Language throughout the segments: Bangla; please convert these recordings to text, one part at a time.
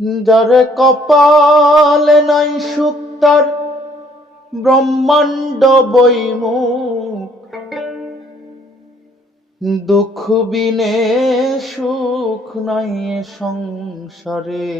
যারে কপালে নাই সুখ, তার ব্রহ্মাণ্ড বইমুখ দুঃখ বিনে সুখ নাই সংসারে।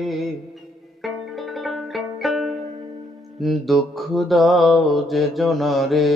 দুঃখ দাও যে জনারে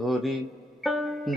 হরি,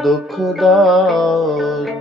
দুঃখ দাও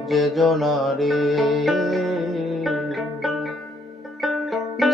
যে জনারে।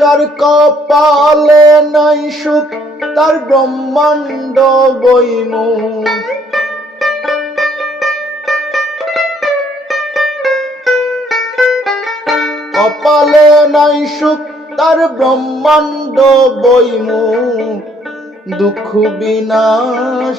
যার কপালে নাই সুখ, তার ব্রহ্মাণ্ড বইমুখ কপালে নাই সুখ, তার ব্রহ্মাণ্ড বইমুখ দুঃখ বিনা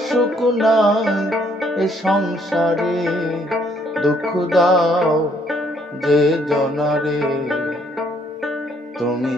সুখ নাই এ সংসারে। দুঃখ দাও যে জনারে। তুমি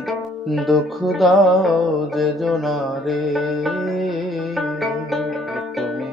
দুঃখ দাও যে জোনারে তুমি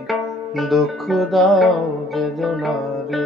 দুঃখ দাও যে জনারে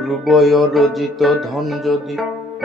পূর্বয়রজিত ধন যদি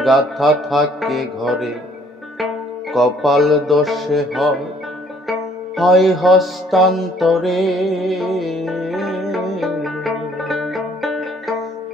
গাথা থাকে ঘরে, কপাল দোষে হয় হয় হস্তান্তরে।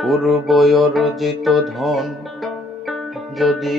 পূর্বয়রজিত ধন যদি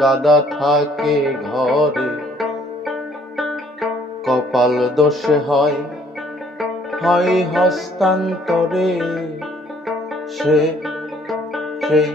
গাদা থাকে ঘরে, কপাল দোষে হয় হয় হস্তান্তরে। সে সেই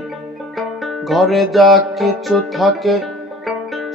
ঘরে যা কিছু থাকে,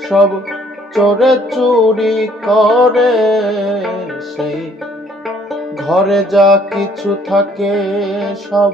সব চোরে চুরি করে। সেই ঘরে যা কিছু থাকে, সব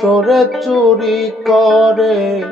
চোরে চুরি করে।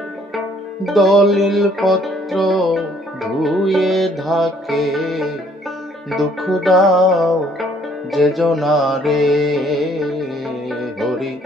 দলিল পত্র ধুয়ে ধাকে দুঃখ দাও যে জনারে। হরি,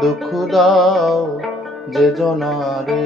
দুঃখ দাও যে জনারে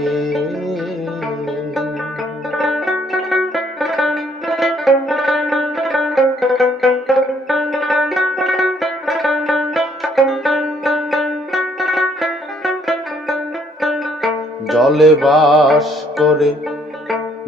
জলে বাস করে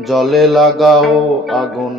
জলে লাগাও আগুন।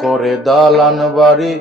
করে দালান বাড়ি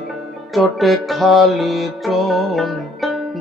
চোটে খালি চুন।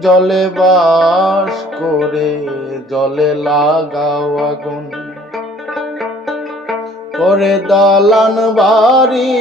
জলে বাস করে, জলে লাগাও আগুন। করে দালান বাড়ি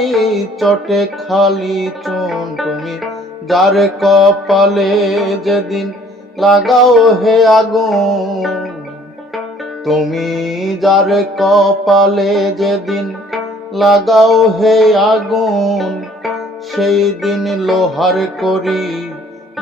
চটে খালি চুন, তুমি যার কপালে যেদিন লাগাও হে আগুন। তুমি যার কপালে যেদিন লাগাও হে আগুন, সেই দিন লোহার করি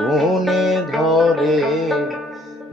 গুনে ধরে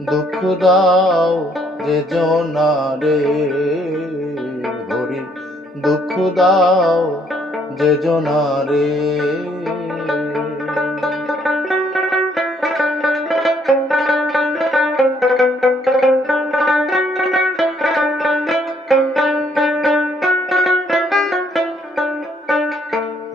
দুঃখ দাও যে জনারে। হরি দুঃখ দাও যে জনারে।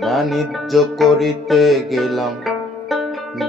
বাণিজ্য করিতে গেলাম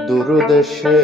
দূরদেশে।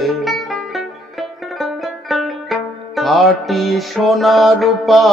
খাটি সোনা রূপা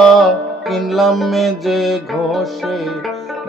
কিনলাম মেজে ঘষে,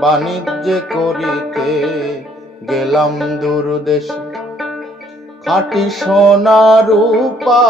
বাণিজ্য করিতে গেলাম দূরদেশে। খাটি সোনা রূপা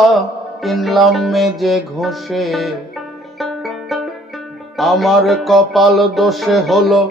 কিনলাম মেজে ঘষে, আমার কপাল দোষে হলো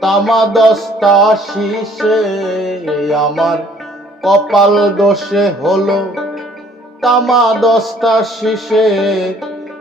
তামা দস্তা শীষে। আমার কপাল দোষে হলো তামা দস্তা শীষে।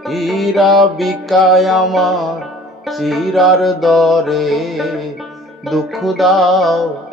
হীরা বিকায় আমার চিরার দরে। দুঃখ দাও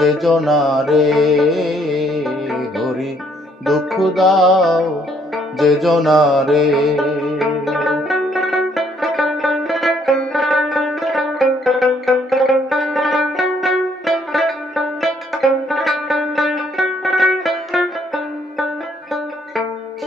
যে জনারে, হরি, দুঃখ দাও যে জনারে।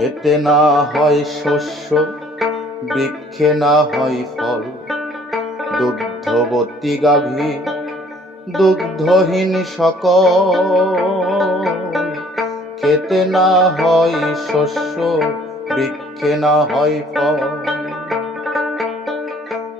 খেতে না হয় শস্য, বৃক্ষে না হয় ফল। দুগ্ধবতী গাভী, দুগ্ধহীন সকল। খেতে না হয় শস্য, বৃক্ষে না হয় ফল।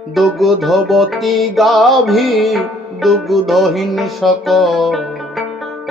দুগ্ধবতী গাভী, দুগ্ধহীন সকল।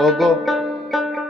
ওগো,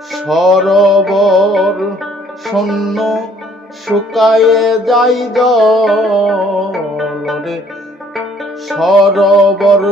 সরোবর শূন্য শুকায়ে যাই জল।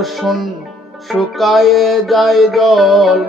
শূন্য শুকায়ে যায় জল,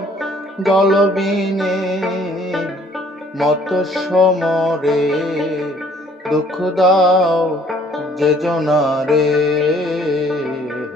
জলবিনে মত সমরে দুঃখ দাও যে জনারে।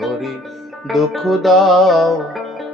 হরি, দুঃখ দাও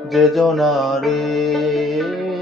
যে জনারে।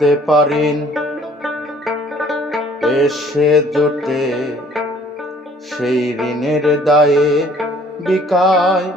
থাকতে পারেন। এসে জোটে সেই ঋণের দায়ে বিকায়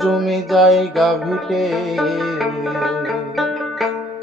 জমি জায়গা ভিটে।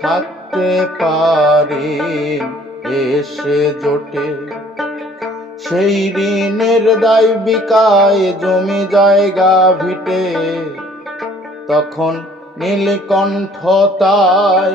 থাকতে পারেন এসে জোটে সেই ঋণের দায় বিকায় জমি জায়গা ভিটে। তখন নীলকণ্ঠ তাই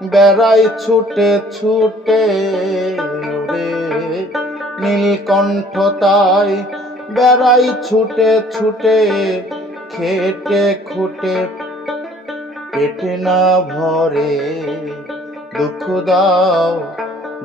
বেড়াই ছুটে ছুটে রে নীলকণ্ঠ তাই বেড়াই ছুটে ছুটে খেটে খুটে পেটে না ভরে। দুঃখ দাও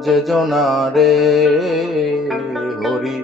যে জনারে হরি।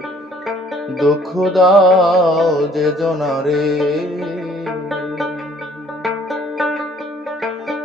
দুঃখ দাও যে জনারে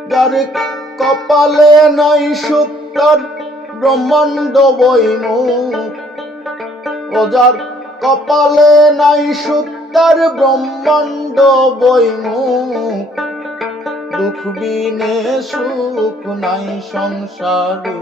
যার কপালে নাই সুক্তার ব্রহ্মাণ্ড বৈমুখ ও যার কপালে নাই সুক্তার ব্রহ্মাণ্ড বৈমুখ দুঃখ বিনে সুখ নাই সংসারে,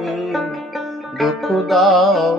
দুঃখ দাও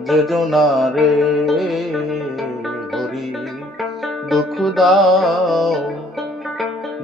যে জনারে হরি, দুঃখ দাও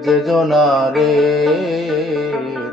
যে জনারে তুমি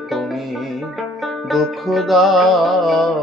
দুঃখ দাও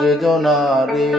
যে জনারে